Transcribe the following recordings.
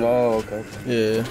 Oh, okay. Yeah.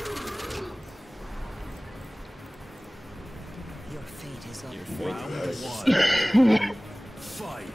Your fate is on Your Round fate. one. Fight.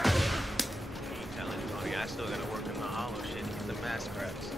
Ain't telling you, homie. I still gotta work on the hollow shit and the mass scraps.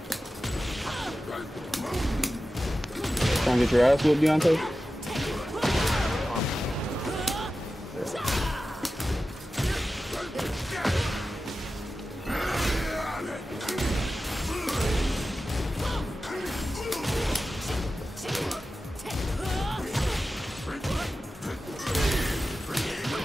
Trying to get your ass whooped, Deontay?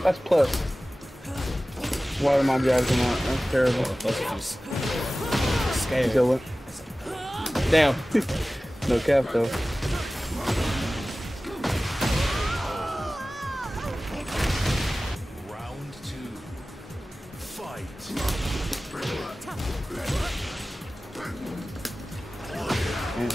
That's plus. Why am I jacking out? That's terrible. Plus if you s- scared. Kill it. Damn. No cap though. Round two. Fight. Man,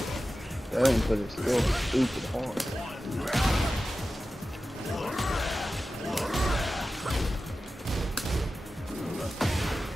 that input is still stupid hard.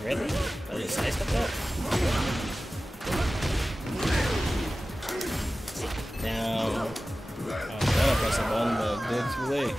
Really? Oh, you sliced up that? Down. Oh, to press a button, but did too late.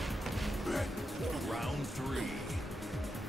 Round three.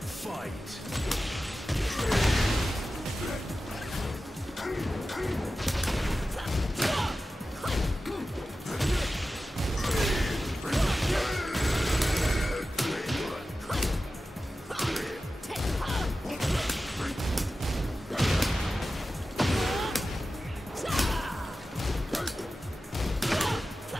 Fight.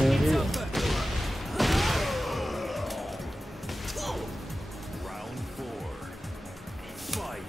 Round four. Fight.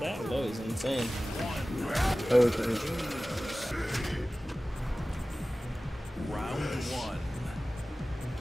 That low is insane. Okay. Round one.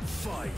Fight.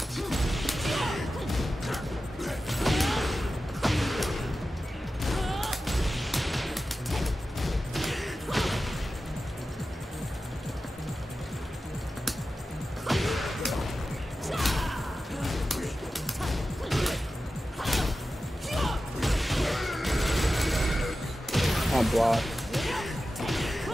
I'm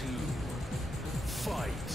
two. Fight.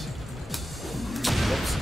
Whoops.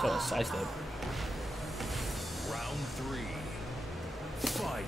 Trying sidestep. Round three. Fight.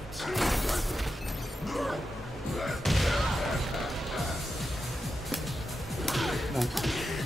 Fire.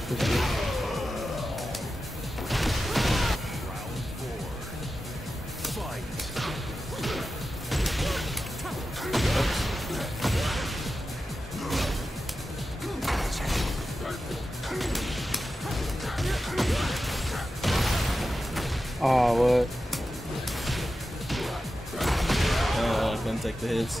The hits.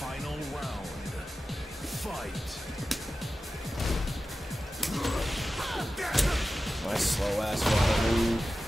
Final round. Fight. My slow ass water move.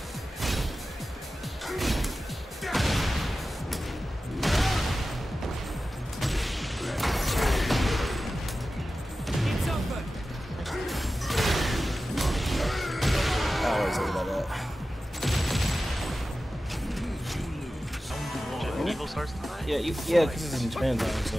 Yeah, you, yeah, because it's in Japan time, so.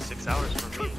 Six hours from me.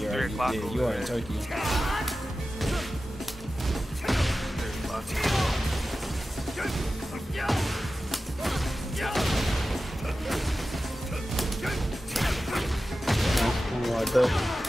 You're, Three o'clock yeah, you are in. Turkey. Three o'clock. Oh, oh, I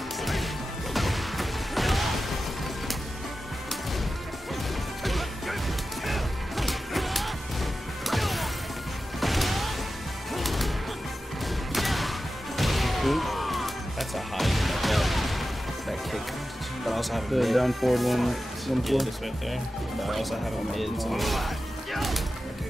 The mid. down forward one. one Yeah, this right there. But I also have a mid, so. Okay,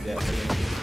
that don't that.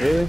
Really?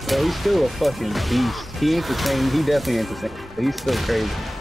So he's still a fucking beast. He ain't the same. He definitely ain't the same. But he's still crazy.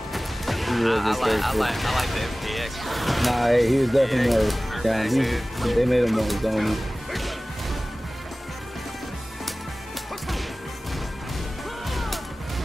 He really I, I like, I like, I like the FPX. Nah, he was definitely Yeah, more down. He, they made him more his own.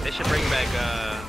They should bring back uh,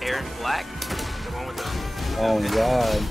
Erron Black, the one with the, Oh my god.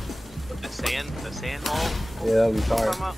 the sand, the sand hall. Yeah, Talking fire. about?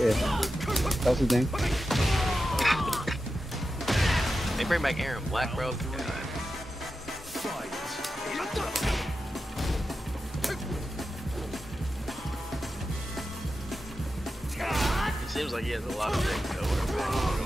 Yeah. That's the thing. They bring back Erron Black, bro. Seems like he has a lot of things to overcome.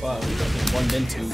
Fuck, we got one then two.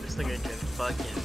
This nigga can fucking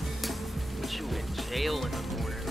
put you in jail in the corner.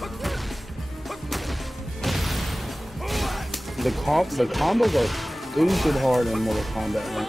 The comp, the combos are stupid hard in Mortal Kombat. No,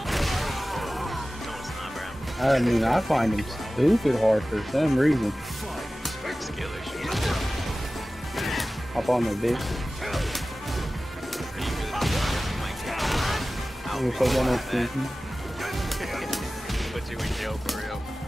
it's not, bro. I mean, I find them stupid hard for some reason. Skill issue. Fuck on that. sneaky. Put you for real.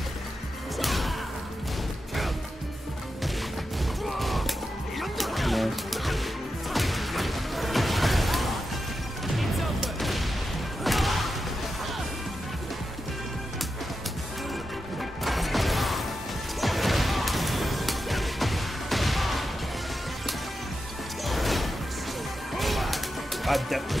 I definitely.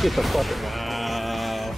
Get the fuck. Wow.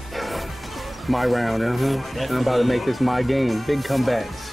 My round, uh huh. I'm about to make this my game. Big comebacks.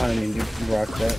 I didn't even rock that.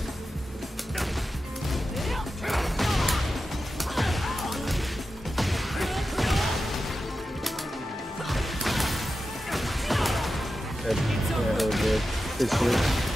That, yeah, that was good. Good shit.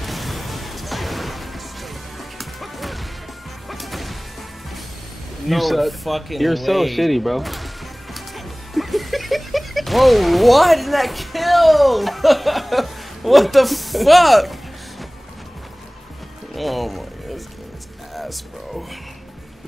You no suck. fucking You're so shitty, bro. Whoa, what? Did that kill? what the fuck? Oh my god, this game is ass, bro.